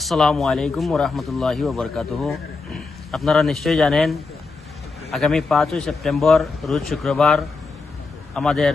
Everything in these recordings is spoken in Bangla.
আসসালামু আলাইকুম রহমতুল্লাহি ওবরকাতহ। আপনারা নিশ্চয়ই জানেন, আগামী পাঁচই সেপ্টেম্বর, রোজ শুক্রবার, আমাদের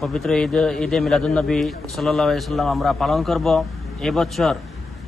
পবিত্র ঈদ, ঈদে মিলাদুলনবী সাল্লাহ সাল্লাম আমরা পালন করব। এবছর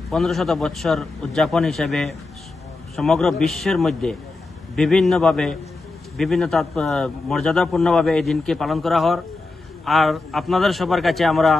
পনেরো শত বৎসর উদযাপন হিসেবে সমগ্র বিশ্বের মধ্যে বিভিন্নভাবে, বিভিন্ন মর্যাদাপূর্ণভাবে এই দিনকে পালন করা হয় আর আপনাদের সবার কাছে আমরা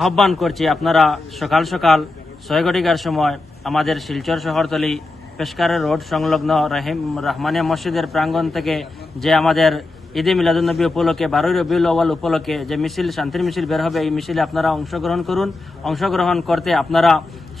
আহ্বান করছি, আপনারা সকাল সকাল ছয় ঘটিকার সময় আমাদের শিলচর শহরতলি পেশকারের রোড সংলগ্ন রাহিম রহমানিয়া মসজিদের প্রাঙ্গণ থেকে যে আমাদের ঈদে মিলাদুলনবী উপলক্ষে, বারোই রবিউল আওয়াল উপলক্ষে যে মিছিল, শান্তির মিছিল বের হবে, এই মিছিলে আপনারা অংশগ্রহণ করুন। অংশগ্রহণ করতে আপনারা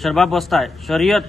সর্বাবস্থায় শরীয়ত,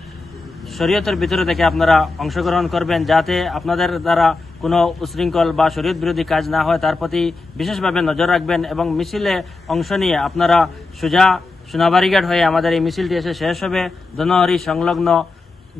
শরীয়তের ভিতরে থেকে আপনারা অংশগ্রহণ করবেন যাতে আপনাদের দ্বারা কোনো উশৃঙ্খল বা শরীয়ত বিরোধী কাজ না হয়। তার প্রতি বিশেষভাবে নজর রাখবেন এবং মিছিলে অংশ নিয়ে আপনারা সোজা সোনাবাড়িঘাট হয়ে আমাদের এই মিছিলটি এসে শেষ হবে। ধনহরি সংলগ্ন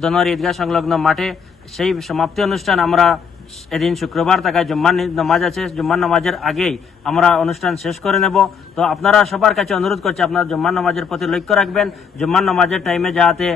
দনহরি ঈদগাহ সংলগ্ন মাঠে সেই সমাপ্তি অনুষ্ঠান আমরা এদিন শুক্রবার থাকায় জুম্মার নামাজ আছে। জুম্মার নামাজের আগেই আমরা অনুষ্ঠান শেষ করে নেব। তো আপনারা সবার কাছে অনুরোধ করছি, আপনারা জুম্মার নামাজের প্রতি লক্ষ্য রাখবেন। জুম্মার নামাজের টাইমে যাতে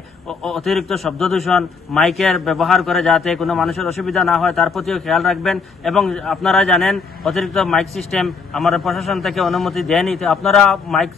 অতিরিক্ত শব্দ দূষণ, মাইকের ব্যবহার করে যাতে কোনো মানুষের অসুবিধা না হয়, তার প্রতিও খেয়াল রাখবেন। এবং আপনারা জানেন, অতিরিক্ত মাইক সিস্টেম আমাদের প্রশাসন থেকে অনুমতি দেয়নি। তো আপনারা মাইক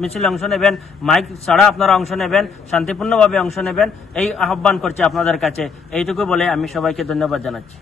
মিছিলে অংশ নেবেন। মাইক ছাড়া আপনারা অংশ নেবেন। শান্তিপূর্ণভাবে অংশ নেবেন। এই আহ্বান করছি আপনাদের কাছে। এইটুকু বলে আমি সবাইকে ধন্যবাদ জানাচ্ছি।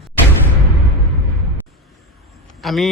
আমি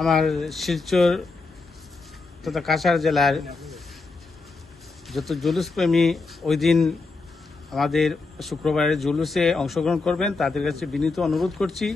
আমার শিলচর তথা কাছাড় জেলার যত জুলুস প্রেমী ওই দিন আমাদের শুক্রবারের জুলুসে অংশগ্রহণ করবেন, তাদের কাছে বিনীত অনুরোধ করছি।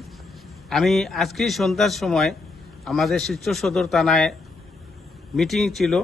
আমি আজকে সন্ধ্যার সময় আমাদের শিলচর সদর থানায় মিটিং ছিল।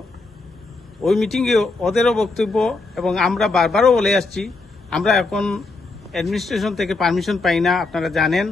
ওই মিটিংয়ে ওদেরও বক্তব্য এবং আমরা বারবারও বলে আসছি, আমরা এখন অ্যাডমিনিস্ট্রেশন থেকে পারমিশন পাই না, আপনারা জানেন।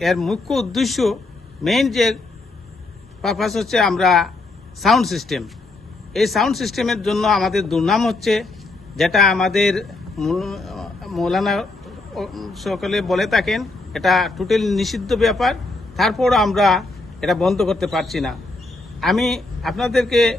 এর মুখ্য উদ্দেশ্য মেইন যে পারপাস হচ্ছে আমরা সাউন্ড সিস্টেম এই সাউন্ড সিস্টেমের জন্য আমাদের দুর্নাম হচ্ছে যেটা আমাদের মৌলানা সকলে বলে থাকেন এটা টোটাল নিষিদ্ধ ব্যাপার তারপর আমরা এটা বন্ধ করতে পারছি না। আমি আপনাদেরকে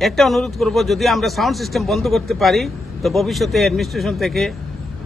একটা অনুরোধ করব যদি আমরা সাউন্ড সিস্টেম বন্ধ করতে পারি তো ভবিষ্যতে অ্যাডমিনিস্ট্রেশন থেকে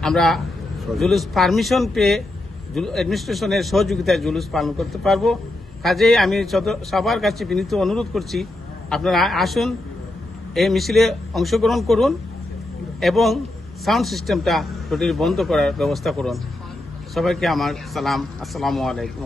আমরা জুলুস পারমিশন পেয়ে অ্যাডমিনিস্ট্রেশনের সহযোগিতায় জুলুস পালন করতে পারব। কাজেই আমি সবার কাছে বিনীত অনুরোধ করছি, আপনারা আসুন, এই মিছিলে অংশগ্রহণ করুন এবং সাউন্ড সিস্টেমটা টোটালি বন্ধ করার ব্যবস্থা করুন। সবাইকে আমার সালাম, আসসালামু আলাইকুম।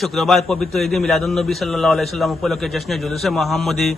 শুক্রবার পবিত্র ঈদে মিলাদুন্নবী সাল্লাহ আলাইসাল্লাম উপলক্ষে জশ্নে জুলুসে মোহাম্মদী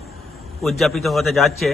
উদযাপিত হতে যাচ্ছে।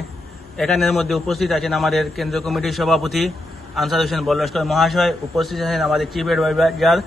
এখানের মধ্যে উপস্থিত আছেন আমাদের কেন্দ্রীয় কমিটির সভাপতি আনসার হোসেন বল্লস্কর মহাশয় উপস্থিত আছেন আমাদের চিফ অ্যাডভাইজার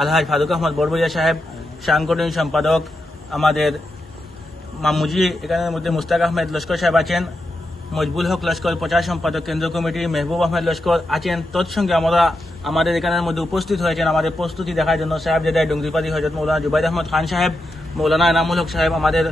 আলহাজ ফারুক আহমদ বড়বইয়া সাহেব, সাংগঠনিক সম্পাদক আমাদের মামুজি, এখানের মধ্যে মুস্তাক আহমেদ লস্কর সাহেব আছেন, মজবুল হক লস্কর প্রচার সম্পাদক কেন্দ্র কমিটি, মেহবুব আহমেদ লস্কর আছেন, তৎসঙ্গে আমরা আমাদের এখানের মধ্যে উপস্থিত হয়েছেন আমাদের প্রস্তুতি দেখার জন্য সাহেব জেদায় ডুঙ্গিপাতি হজরত মৌলানা জুবাইদ আহমদ খান সাহেব, মৌলানা এনামুল হক সাহেব আমাদের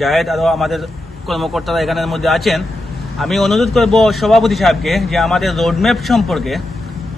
জায়েদ আরও আমাদের কর্মকর্তারা এখানের মধ্যে আছেন। আমি অনুরোধ করব সভাপতি সাহেবকে যে আমাদের রোডম্যাপ সম্পর্কে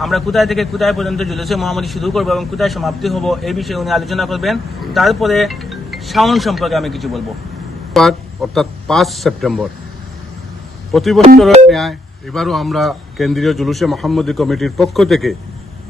আমরা কোথায় থেকে কোথায় পর্যন্ত জুলুসে মোহাম্মদী শুরু করব এবং কোথায় সমাপ্তি হব এই বিষয়ে উনি আলোচনা করবেন। তারপরে সাউন্ড সম্পর্কে আমি কিছু বলব। অর্থাৎ পাঁচ সেপ্টেম্বর। প্রতি বছরের ন্যায় এবারও আমরা কেন্দ্রীয় জুলুসে মোহাম্মদী কমিটির পক্ষ থেকে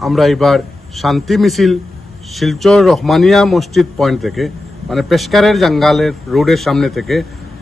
আমরা এবার শান্তি মিছিল শিলচর রহমানিয়া মসজিদ পয়েন্ট থেকে মানে পেশকারের জাঙ্গালের রোডের সামনে থেকে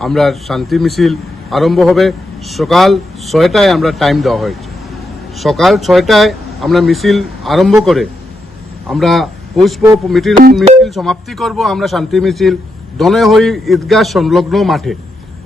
আমরা শান্তি মিছিল আরম্ভ হবে সকাল ছয়টায় আমরা টাইম দেওয়া হয়েছে। সকাল ছয়টায় আমরা মিছিল আরম্ভ করে আমরা পুষ্প মিটিল মিছিল সমাপ্তি করব, আমরা শান্তি মিছিল দনেহরি ঈদগাহ সংলগ্ন মাঠে।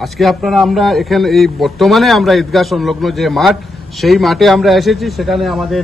আজকে আপনারা আমরা এখানে, এই বর্তমানে আমরা ঈদগাহ সংলগ্ন যে মাঠ, সেই মাঠে আমরা এসেছি। সেখানে আমাদের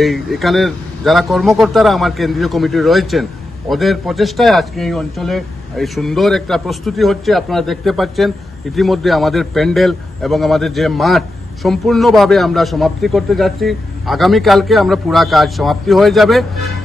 এই, এখানের যারা কর্মকর্তারা আমার কেন্দ্রীয় কমিটি রয়েছেন, ওদের প্রচেষ্টায় আজকে এই অঞ্চলে এই সুন্দর একটা প্রস্তুতি হচ্ছে। আপনারা দেখতে পাচ্ছেন ইতিমধ্যে আমাদের প্যান্ডেল এবং আমাদের যে মাঠ সম্পূর্ণভাবে আমরা সমাপ্তি করতে যাচ্ছি। আগামীকালকে আমরা পুরা কাজ সমাপ্তি হয়ে যাবে।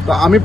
তো আমি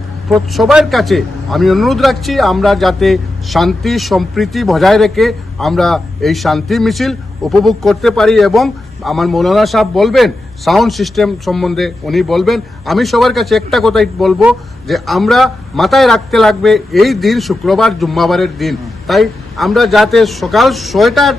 সবার কাছে আমি অনুরোধ রাখছি, আমরা যাতে শান্তি, সম্প্রীতি বজায় রেখে আমরা এই শান্তি মিছিল উপভোগ করতে পারি এবং আমার মৌলানা সাহেব বলবেন সাউন্ড সিস্টেম সম্বন্ধে উনি বলবেন। আমি সবার কাছে একটা কথাই বলব, যে আমরা মাথায় রাখতে লাগবে এই দিন শুক্রবার, জুম্মাবারের দিন। তাই আমরা যাতে সকাল ছয়টার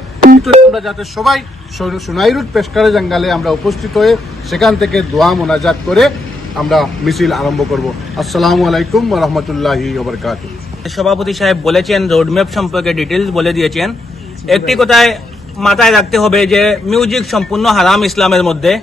আমরা যাতে সবাই সোনাইরুট পেশকারে জঙ্গালে আমরা উপস্থিত হয়ে সেখান থেকে দোয়া মোনাজাত করে আমরা মিছিল আরম্ভ করব। আসসালামু আলাইকুম রহমতুল্লাহি ওবরকাত সভাপতি সাহেব বলেছেন রোডম্যাপ সম্পর্কে ডিটেলস বলে দিয়েছেন। একটি কথায় মাথায় রাখতে হবে যে মিউজিক সম্পূর্ণ হারাম ইসলামের মধ্যে।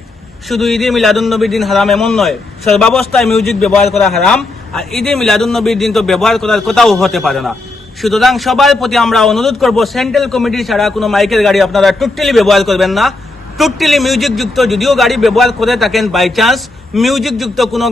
শুধু ঈদে মিলাদুন্নবীর দিন হারাম এমন নয়, সর্বাবস্থায় মিউজিক ব্যবহার করা হারাম, আর ঈদে মিলাদুন্নবীর দিন তো ব্যবহার করার কথাও হতে পারে না। সুতরাং সবার প্রতি আমরা অনুরোধ করব, সেন্ট্রাল কমিটি ছাড়া কোনো মাইকের গাড়ি আপনারা টোটালি ব্যবহার করবেন না। টোটালি মিউজিক যুক্ত যদিও গাড়ি ব্যবহার করে থাকেন, বাই চান্স মিউজিক যুক্ত কোনো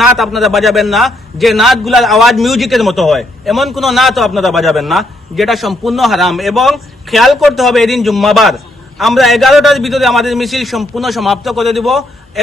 নাচ আপনারা বাজাবেন না, যে নাচগুলার আওয়াজ মিউজিকের মতো হয়। এমন কোনো নাচও আপনারা বাজাবেন না, যেটা সম্পূর্ণ হারাম। এবং খেয়াল করতে হবে এদিন জুম্মাবার। আমরা এগারোটার ভিতরে আমাদের মিছিল সম্পূর্ণ সমাপ্ত করে দিব।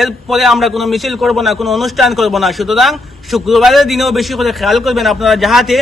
এরপরে আমরা কোনো মিছিল করব না, কোনো অনুষ্ঠান করব না। সুতরাং শুক্রবারের দিনেও বেশি করে খেয়াল করবেন আপনারা যাহাতে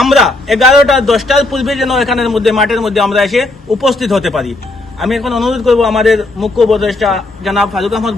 আমরা এগারোটা, দশটার পূর্বে যেন এখানের মধ্যে, মাঠের মধ্যে আমরা এসে উপস্থিত হতে পারি। আমি এখন অনুরোধ করব আমাদের মুখ্য উপদেষ্টা জানাব ফারুক আহমদ